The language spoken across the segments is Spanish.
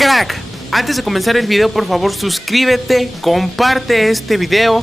Crack, antes de comenzar el video, por favor, suscríbete, comparte este video,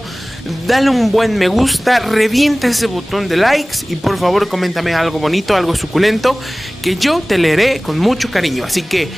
dale un buen me gusta, revienta ese botón de likes y por favor coméntame algo bonito, algo suculento, que yo te leeré con mucho cariño. Así que,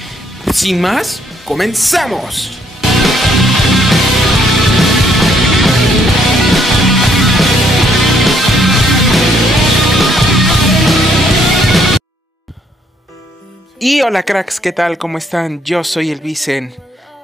sin más, comenzamos. Y hola cracks, ¿qué tal? ¿Cómo están? Yo soy el Vicen.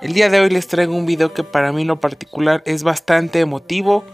El día de hoy les traigo un video que para mí en lo particular es bastante emotivo.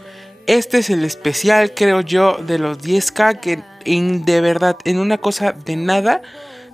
Este es el especial, creo yo, de los 10k que en, de verdad, en una cosa de nada,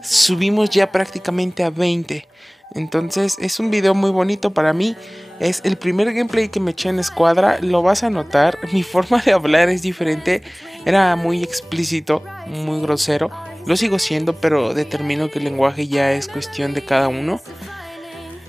subimos ya prácticamente a 20. Entonces es un video muy bonito para mí. Es el primer gameplay que me eché en escuadra. Lo vas a notar. Mi forma de hablar es diferente. Era muy explícito, muy grosero. Lo sigo siendo, pero determino que el lenguaje ya es cuestión de cada uno.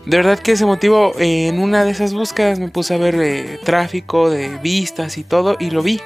De verdad que ese motivo, en una de esas búsquedas me puse a ver eh, tráfico de vistas y todo y lo vi.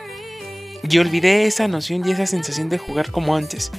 Y olvidé esa noción y esa sensación de jugar como antes.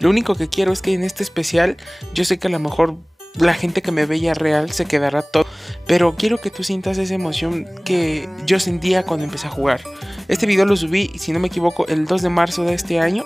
Lo único que quiero es que en este especial, yo sé que a lo mejor la gente que me veía real se quedará todo. Pero quiero que tú sientas esa emoción que yo sentía cuando empecé a jugar. Este video lo subí, si no me equivoco, el 2 de marzo de este año.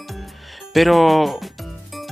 Pero,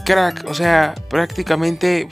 crack, o sea, prácticamente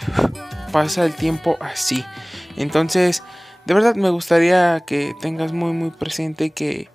pasa el tiempo así. Entonces, de verdad me gustaría que tengas muy, muy presente que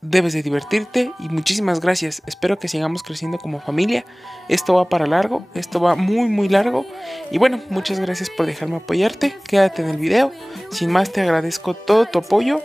debes de divertirte y muchísimas gracias. Espero que sigamos creciendo como familia. Esto va para largo, esto va muy muy largo. Y bueno, muchas gracias por dejarme apoyarte. Quédate en el video. Sin más te agradezco todo tu apoyo.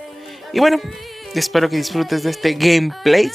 Y bueno, espero que disfrutes de este gameplay.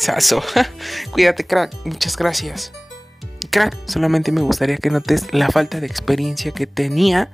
Cuídate crack, muchas gracias. Crack, solamente me gustaría que notes la falta de experiencia que tenía.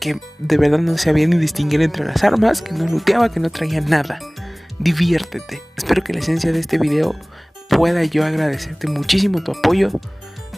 Que de verdad no sabía ni distinguir entre las armas, que no looteaba, que no traía nada diviértete. Espero que la esencia de este video pueda yo agradecerte muchísimo tu apoyo,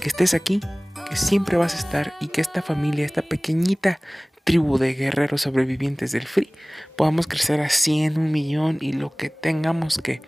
que estés aquí, que siempre vas a estar y que esta familia, esta pequeñita tribu de guerreros sobrevivientes del free, podamos crecer a 100, un millón y lo que tengamos que.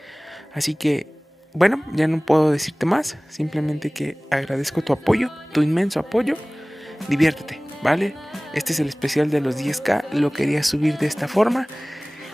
Así que, bueno, ya no puedo decirte más, simplemente que agradezco tu apoyo, tu inmenso apoyo. Diviértete, ¿vale? Este es el especial de los 10k, lo quería subir de esta forma.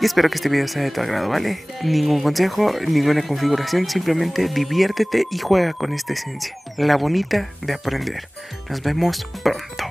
Y espero que este video sea de tu agrado, ¿vale? Ningún consejo, ninguna configuración, simplemente diviértete y juega con esta esencia, la bonita de aprender. Nos vemos pronto.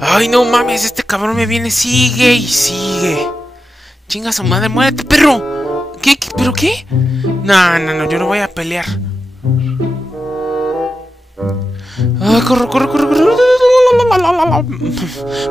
Ay, no mames, este cabrón me viene, sigue y sigue. Chinga su madre, muérete, perro. ¿Qué? ¿Pero qué? No, no, no, yo no voy a pelear. Ah, corre, corre, corre, corre.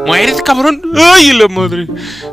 Muérete, cabrón. Ay, la madre.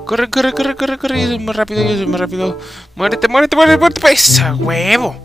Corre, corre, corre, corre, corre. Yo soy más rápido, yo soy más rápido. Muérete, muérete, muérete, muérete. Pues a huevo.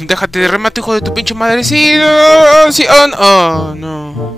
Déjate de remate, hijo de tu pinche madre. Sí, oh, sí, oh, oh, no.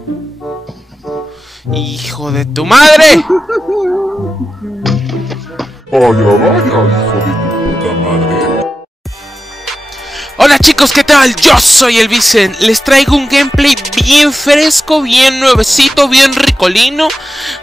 Hijo de tu madre. Vaya, vaya, hijo de tu puta madre. Hola chicos, ¿qué tal? Yo soy el Vicen. Les traigo un gameplay bien fresco, bien nuevecito, bien ricolino.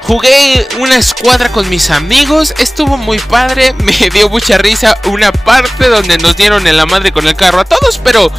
Jugué una escuadra con mis amigos. Estuvo muy padre. Me dio mucha risa una parte donde nos dieron en la madre con el carro a todos. Pero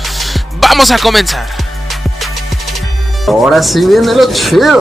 vamos a comenzar. Ahora sí viene lo chido.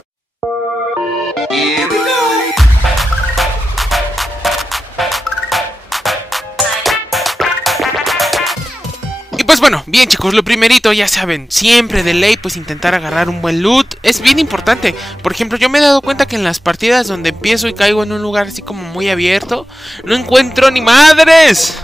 Bueno, bien chicos, lo primerito ya saben, siempre de ley pues intentar agarrar un buen loot es bien importante. Por ejemplo, yo me he dado cuenta que en las partidas donde empiezo y caigo en un lugar así como muy abierto, no encuentro ni madres.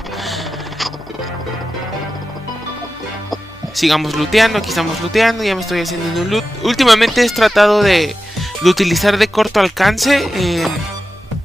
Sigamos looteando, aquí estamos looteando, ya me estoy haciendo un loot. Últimamente he tratado de, utilizar de corto alcance. Eh,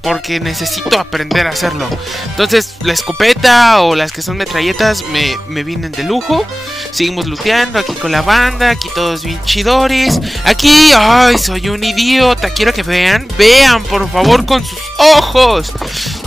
porque necesito aprender a hacerlo. Entonces, la escopeta o las que son metralletas me, me vienen de lujo. Seguimos looteando aquí con la banda, aquí todos bien chidores. Aquí, ay, soy un idiota. Quiero que vean, vean por favor con sus ojos.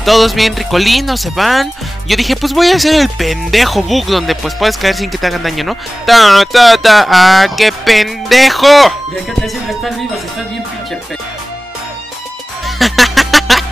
Todos bien ricolinos, se van. Yo dije, pues voy a hacer el pendejo bug donde pues puedes caer sin que te hagan daño, ¿no? Ta, ta, ta, ah, qué pendejo. ¿Qué te decir? Estás vivo, estás bien pinche pe...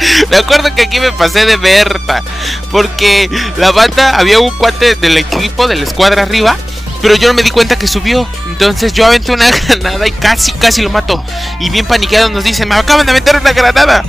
Me acuerdo que aquí me pasé de Berta. Porque la banda había un cuate del equipo de la escuadra arriba. Pero yo no me di cuenta que subió. Entonces yo aventé una granada y casi, casi lo mato. Y bien paniqueado nos dicen, me acaban de aventar una granada.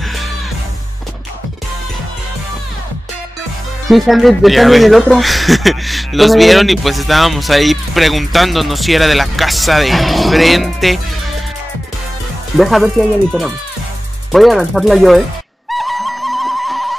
Sí, en el otro. Los vieron y pues estábamos ahí preguntándonos si era de la casa de enfrente. Deja ver si hay alguien. Voy a lanzarla yo, eh.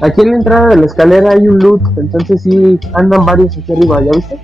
Aquí en la entrada de la escalera hay un loot, entonces sí andan varios aquí arriba, ¿ya viste?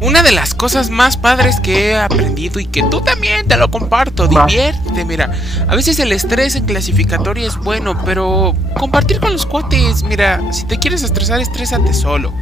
Una de las cosas más padres que he aprendido y que tú también te lo comparto, Va. divierte, mira. A veces el estrés en clasificatoria es bueno, pero compartir con los cuates, mira, si te quieres estresar, estrésate solo.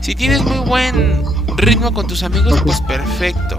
Si tienes muy buen ritmo con tus amigos, pues perfecto.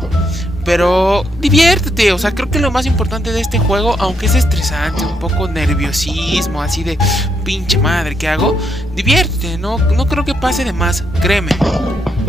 Pero diviértete, o sea, creo que lo más importante de este juego, aunque es estresante, un poco nerviosismo, así de pinche madre, ¿qué hago? Diviértete, no, no creo que pase de más, créeme.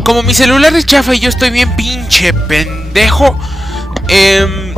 Como mi celular es chafa y yo estoy bien pinche pendejo, em,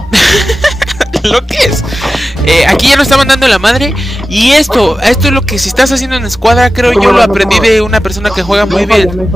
lo que es. Eh, aquí ya nos estaban dando la madre. Y esto, esto es lo que si estás haciendo en escuadra, creo yo lo aprendí de una persona que juega muy bien.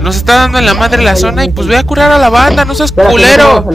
Nos está dando en la madre la zona y pues ve a curar a la banda, no seas culero.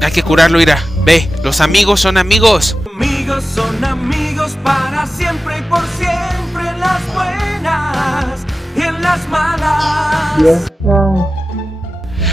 Hay que curarlo, Ira. Ve, los amigos son amigos. Amigos son amigos para siempre y por siempre en las buenas y en las malas.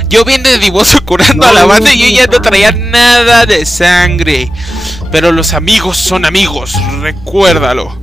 Yo bien de divoso curando a la banda y yo ya no traía nada de sangre. Pero los amigos son amigos, recuérdalo.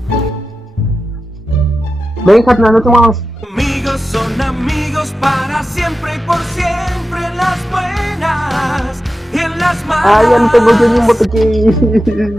Ven, Hatna, no te muevas. Amigos son amigos para siempre y por siempre en las buenas y en las malas. Ay, ya no tengo yo ni un botequín.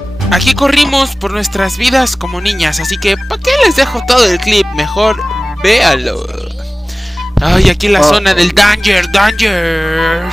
Aquí corrimos por nuestras vidas como niñas, así que ¿para qué les dejo todo el clip? Mejor véalo. Ay, aquí en la Ah. zona del Danger, Danger.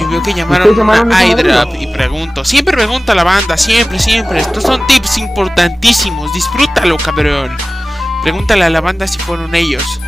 Y veo que llamaron ¿Ustedes llamaron a iDrop y pregunto. Siempre pregunta a la banda, siempre, siempre. Estos son tips importantísimos. Disfrútalo, cabrón. Pregúntale a la banda si fueron ellos.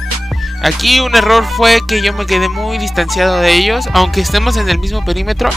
Aquí un error fue que yo me quedé muy distanciado de ellos, aunque estemos en el mismo perímetro.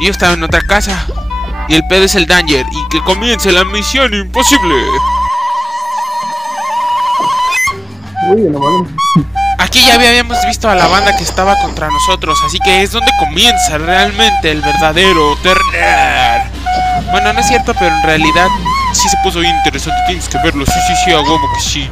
Yo estaba en otra casa. Y el pedo es el Danger. Y que comience la misión imposible. Uy, no. Aquí ya habíamos visto a la banda que estaba contra nosotros, así que es donde comienza realmente el verdadero terror. Bueno, no es cierto, pero en realidad sí se puso bien interesante, tienes que verlo, sí, sí, sí, a huevo que sí.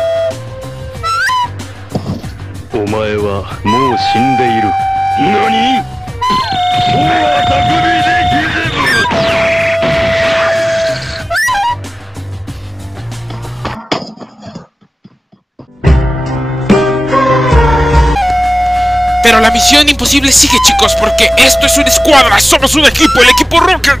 Pero la misión imposible sigue, chicos, porque esto es una escuadra, somos un equipo, el equipo Rocket.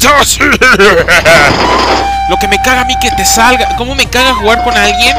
Lo que me caga a mí que te salga, cómo me caga jugar con alguien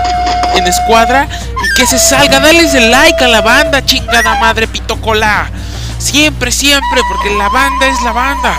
en escuadra y que se salga, dales el like a la banda, chingada madre pitocola. Siempre, siempre, porque la banda es la banda.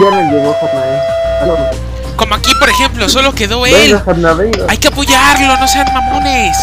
Ya no llegó. Como aquí, por ejemplo, solo quedó él. Venga, Hatna, venga. Hay que apoyarlo, no sean mamones.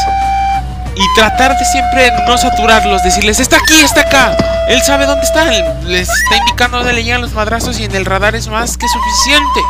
Y tratar de siempre no saturarlos, decirles, está aquí, está acá. Él sabe dónde está, él les está indicando dónde le llegan los madrazos y en el radar es más que suficiente.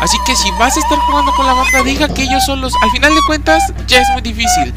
Así que si vas a estar jugando con la banda, diga que ellos son los... Al final de cuentas, ya es muy difícil.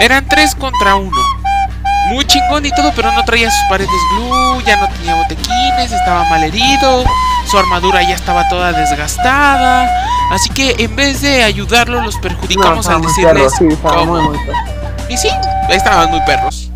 Eran tres contra uno. Muy chingón y todo, pero no traía sus paredes glue, ya no tenía botequines, estaba mal herido, su armadura ya estaba toda desgastada. Así que en vez de ayudarlo, los perjudicamos No, al decirles perro, sí, cómo. muy, muy perro. Y sí, estaban muy perros.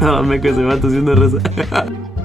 No, meco se va haciendo raza.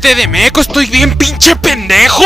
¡Te de meco! ¡Estoy bien pinche pendejo!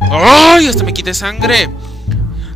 ¡Ay! Hasta me quité sangre.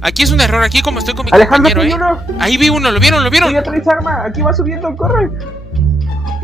Aquí es un error, aquí como estoy con mi Alejandro, compañero, ¿eh? Ahí vi uno, ¿lo vieron? ¿Lo vieron? Traes arma, aquí va subiendo, corre.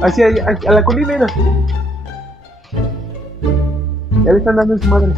Hacia a la colina. mira. Ya le están dando en su madre.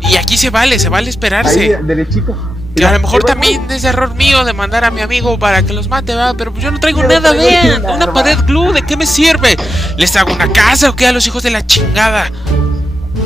Y aquí se vale, se vale Ahí, esperarse. derechito. Que a lo mejor también es error mío de mandar a mi amigo para que los mate, ¿va? Pero pues yo no traigo Yo nada, traigo vean. Una pared glue, ¿de qué me sirve? ¿Les hago una casa o qué a los hijos de la chingada?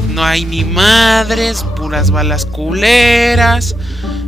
No hay ni madres, puras balas culeras.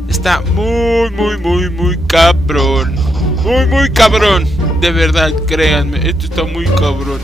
Está muy, muy, muy, muy cabrón. Muy, muy cabrón. De verdad, créanme, esto está muy cabrón.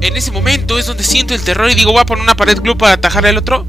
En ese momento es donde siento el terror y digo, voy a poner una pared glue para atajar al otro.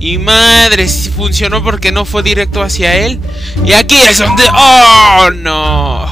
Y madre, si funcionó porque no fue directo hacia él. Y aquí es donde... ¡Oh, no!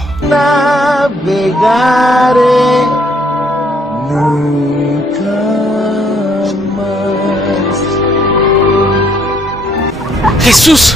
¡Jesús!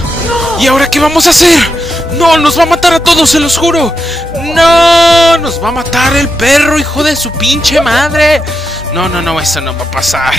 ¿Y ahora qué vamos a hacer? ¡No! ¡Nos va a matar a todos, se los juro! ¡No! ¡Nos va a matar el perro, hijo de su pinche madre! No, no, no, eso no va a pasar.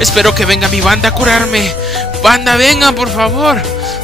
Espero que venga mi banda a curarme. Banda, vengan, por favor.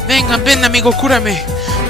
Vengan, ven, amigo, cúrame.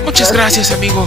Muchas gracias, amigo.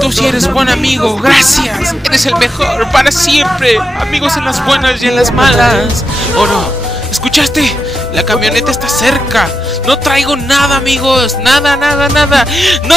Tú sí eres buen amigo. Gracias. Eres el mejor para siempre. Amigos en las buenas y en las malas. ¿O no? ¿Escuchaste? La camioneta está cerca. No traigo nada, amigos. Nada, nada, nada. ¡No!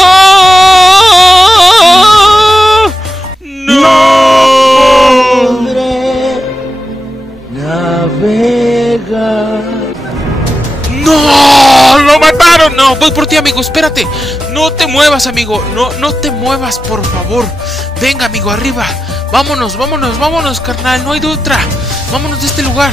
¡No! ¡No! ¡Lo mataron! No, voy por ti, amigo. Espérate. No te muevas, amigo. No, no te muevas, por favor. Venga, amigo, arriba. Vámonos, vámonos, vámonos, carnal. No hay de otra. Vámonos de este lugar.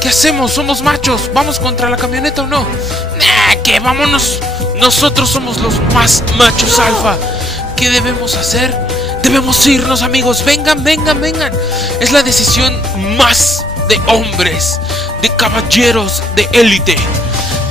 ¿Qué hacemos? Somos machos. ¿Vamos contra la camioneta o no? Nah, que vámonos. Nosotros somos los más machos alfa. ¿Qué debemos hacer? Debemos irnos, amigos. Vengan, vengan, vengan. Es la decisión más de hombres, de caballeros de élite.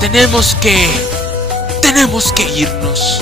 Tenemos que... Tenemos que irnos.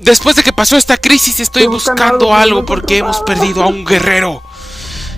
Después de que pasó esta crisis estoy buscando algo, porque hemos perdido a un guerrero.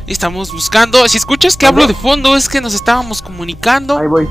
Estamos buscando... Si escuchas que hablo de fondo es que nos estábamos comunicando. Ahí voy.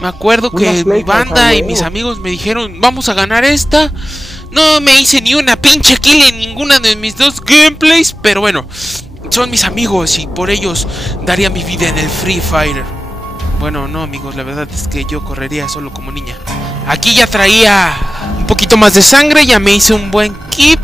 Me acuerdo que mi banda y mis amigos me dijeron, vamos a ganar esta. No me hice ni una pinche kill en ninguna de mis dos gameplays, pero bueno, son mis amigos y por ellos daría mi vida en el Free Fire. Bueno, no amigos, la verdad es que yo correría solo como niña. Aquí ya traía un poquito más de sangre, ya me hice un buen kit.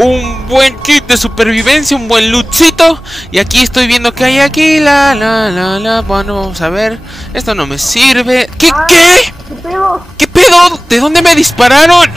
Un buen kit de supervivencia, un buen lootcito. Y aquí estoy viendo que hay aquí. La, la, la, la. Bueno, vamos a ver. Esto no me sirve. ¿Qué? ¿Qué? ¿Qué pedo? ¿Qué pedo? ¿De dónde me dispararon?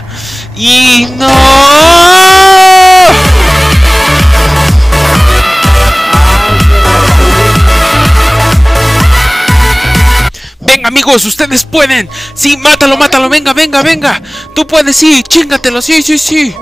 Y no. Venga amigos, ustedes pueden. Sí, mátalo, mátalo, venga, venga, venga. Tú puedes, sí, chingatelo, sí, sí, sí.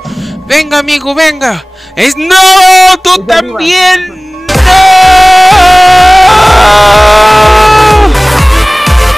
Venga amigo, venga. Es no, tú Es también. No.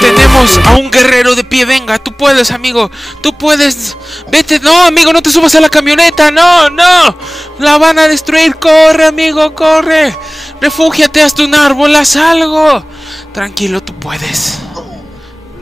Tenemos a un guerrero de pie, venga, tú puedes, amigo, tú puedes. Vete, no, amigo, no te subas a la camioneta, no, no. La van a destruir, corre, amigo, corre. Refúgiate hasta un árbol, haz algo. Tranquilo, tú puedes.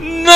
¡No!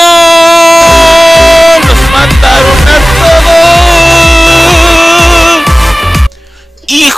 ¡Nos mataron a todos!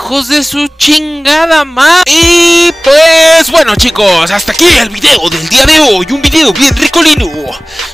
¡Hijos de su chingada madre! Y pues bueno chicos, hasta aquí el video del día de hoy, un video bien ricolino.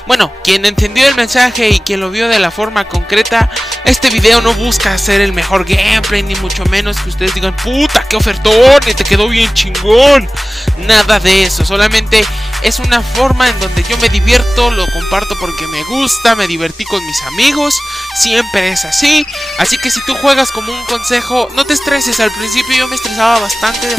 Bueno, quien entendió el mensaje y quien lo vio de la forma concreta, este video no busca ser el mejor gameplay, ni mucho menos que ustedes digan, puta, qué ofertón, y te quedó bien chingón. Nada de eso, solamente es una forma en donde yo me divierto, lo comparto porque me gusta, me divertí con mis amigos, siempre es así. Así que si tú juegas como un consejo, no te estreses. Al principio yo me estresaba bastante de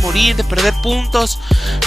morir, de perder puntos,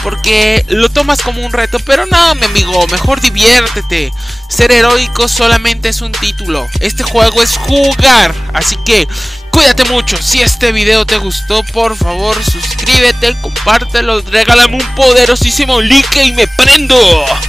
porque lo tomas como un reto. Pero no, mi amigo, mejor diviértete. Ser heroico solamente es un título. Este juego es jugar, así que Cuídate mucho. Si este video te gustó, por favor, suscríbete, compártelo, regálame un poderosísimo like y me prendo.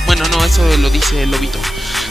Bueno, no, eso lo dice el lobito.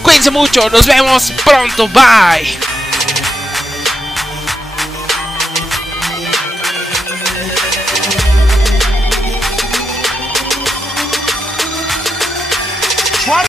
Cuídense mucho, nos vemos pronto, bye.